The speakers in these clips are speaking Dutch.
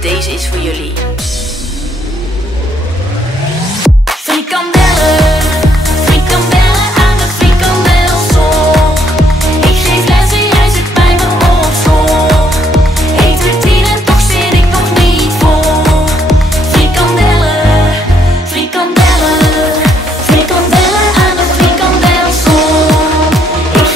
Deze is voor jullie.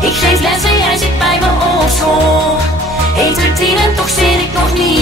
Ik geef les en jij zit bij me op school. Eet er tien en toch niet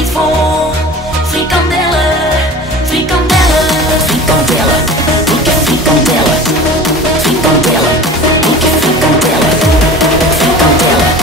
Frikandellen, frikandellen, frikandellen. Ik frikandellen, frikandellen. Frikandellen, frikandellen.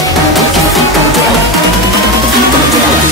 Frikandellen, frikandellen.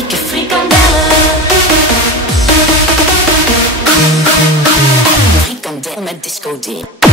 Ik, frikandellen. Frikandel met disco D.